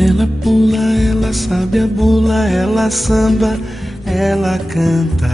Ela pula, ela sabe a bula, ela samba, ela canta,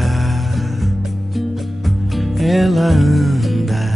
ela anda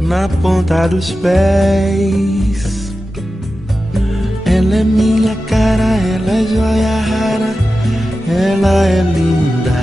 na ponta dos pés. Ela é minha cara, ela é joia rara, ela é linda,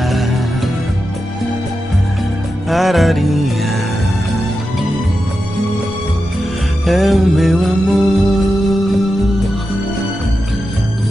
ararinha é o meu amor.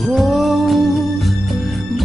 Vou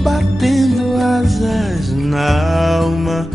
batendo asas na alma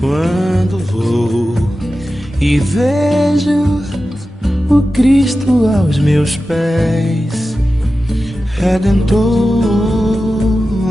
quando vou e vejo o Cristo aos meus pés. Redentor,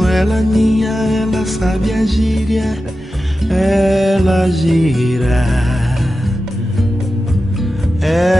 ela ninha, ela sabe a gíria, ela gira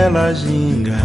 ela ginga,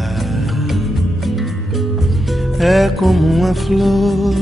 é como uma flor.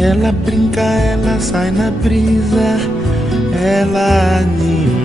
Ela brinca, ela sai na brisa, ela anima.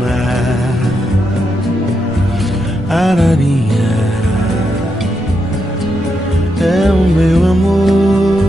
Meu amor.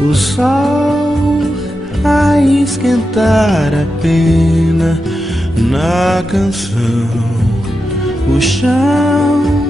O sol a esquentar a pena na canção. O chão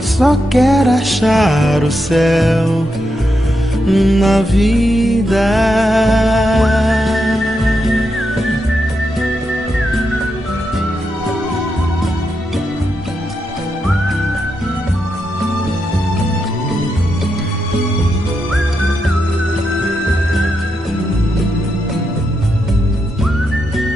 só quer achar o céu na vida.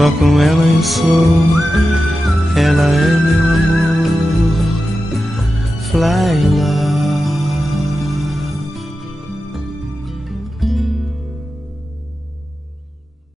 Só com ela eu sou, ela é meu amor.